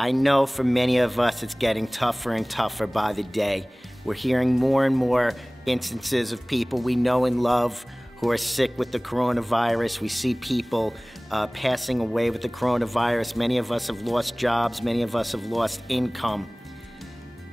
I know for many of us it's getting tougher and tougher by the day. We're hearing more and more instances of people we know and love who are sick with the coronavirus. We see people uh, passing away with the coronavirus. Many of us have lost jobs, many of us have lost income.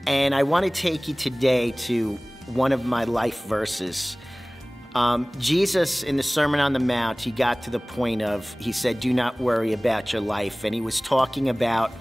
And I want to take you today to one of my life verses. Um, Jesus, in the Sermon on the Mount, he got to the point of, he said, Do not worry about your life. And he was talking about,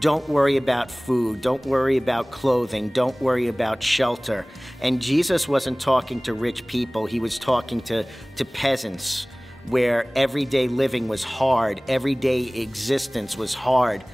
don't worry about food, don't worry about clothing, don't worry about shelter. And Jesus wasn't talking to rich people, he was talking to, to peasants where everyday living was hard, everyday existence was hard.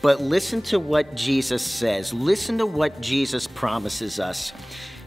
But listen to what Jesus says. Listen to what Jesus promises us.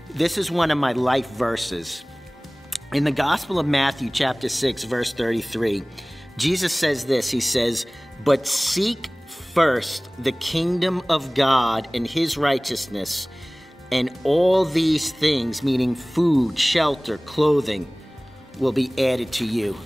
This is one of my life verses. In the Gospel of Matthew, chapter 6, verse 33, Jesus says this He says, But seek first the kingdom of God and his righteousness, and all these things, meaning food, shelter, clothing, will be added to you.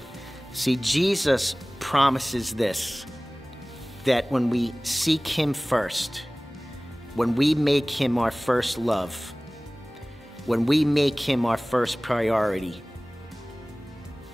See, Jesus promises this that when we seek him first, when we make him our first love, when we make him our first priority,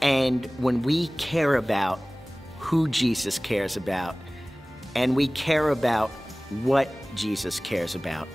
and when we care about who Jesus cares about, and we care about what Jesus cares about,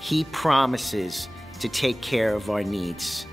He promises to take care of our needs.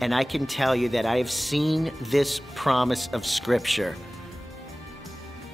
And I can tell you that I have seen this promise of Scripture.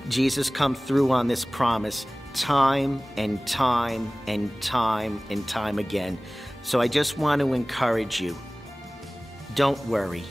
Jesus come through on this promise time and time and time and time again. So I just want to encourage you don't worry.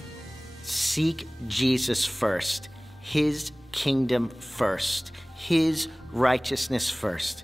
Seek Jesus first, His kingdom first, His righteousness first,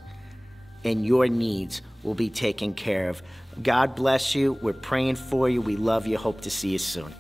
and your needs will be taken care of. God bless you. We're praying for you. We love you. Hope to see you soon.